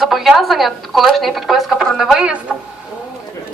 зобов'язання, колишня підписка про невиїзд.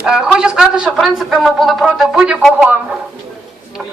Е, Хочу сказати, що в принципі ми були проти будь-якого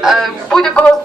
е, будь-якого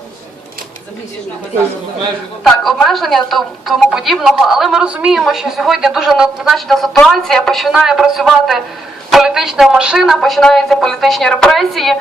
так, обмеження тому подібного, але ми розуміємо, що сьогодні дуже неоднозначна ситуація, починає працювати політична машина, починаються політичні репресії.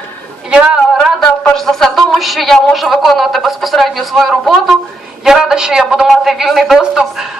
Я рада перш за все тому, що я можу виконувати безпосередньо свою роботу. Я рада, що я буду мати вільний доступ до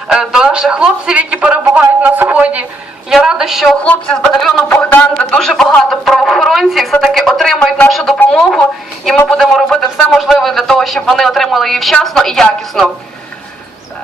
наших хлопців, які перебувають на сході. Я рада, що хлопці з батальйону Богдан, де дуже багато правоохоронців, все-таки отримають нашу допомогу, і ми будемо робити все можливе для того, щоб вони отримали її вчасно і якісно.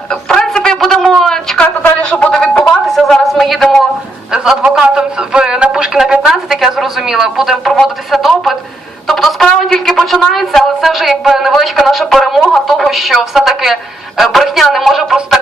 В принципі, будемо чекати далі, що буде відбуватися. Зараз ми їдемо з адвокатом в на Пушкіна 15, як я зрозуміла, буде проводитися допит. Тобто справа тільки починається, але це вже якби невеличка наша перемога того, що все-таки е, брехня не може просто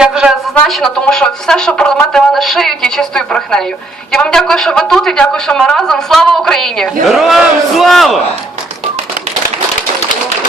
як вже зазначено, тому що все, що проти мене шиють, є чистою брехнею. Я вам дякую, що ви тут, і дякую, що ми разом. Слава Україні! Героям слава!